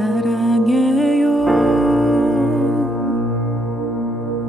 사랑해요.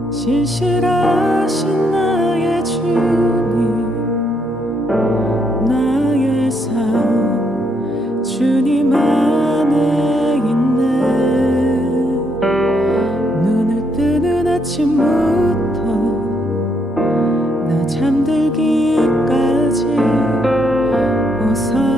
신실하신 나의 주님 나의 삶 주님 안에 있네. 눈을 뜨는 아침부터 나 잠들기까지 웃어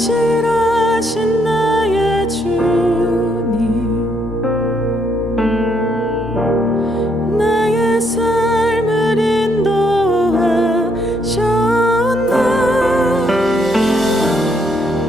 진실하신 나의 주님. 나의 삶을 인도하셨네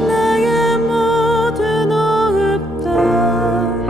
나의 모든 다해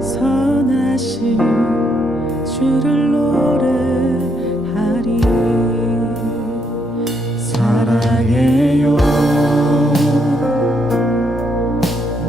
선하신 주를 노래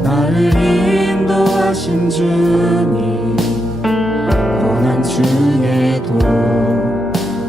나를 인도하신 주님 고난 중에도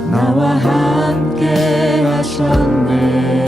나와 함께 하셨네.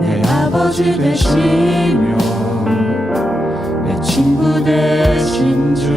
내 아버지 되시며 내 친구 되신 주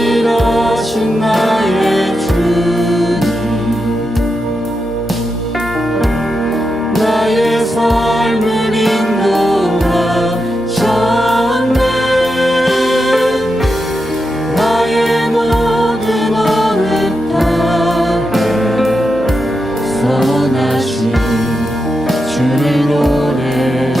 주를 노래하리.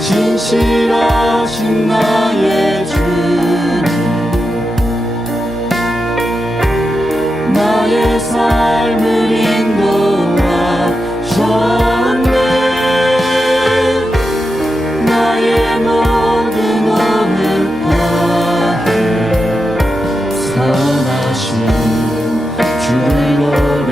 진실하신 나의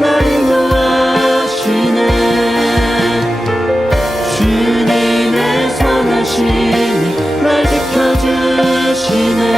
날 인도하시네. 주님의 선하심이 날 지켜주시네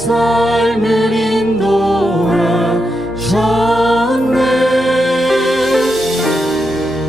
삶을 인도하셨네.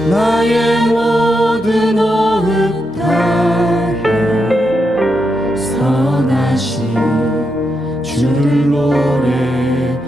나의 모든 호흡 다해 선하신 주를 노래하리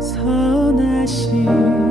선하신